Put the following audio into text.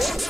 What?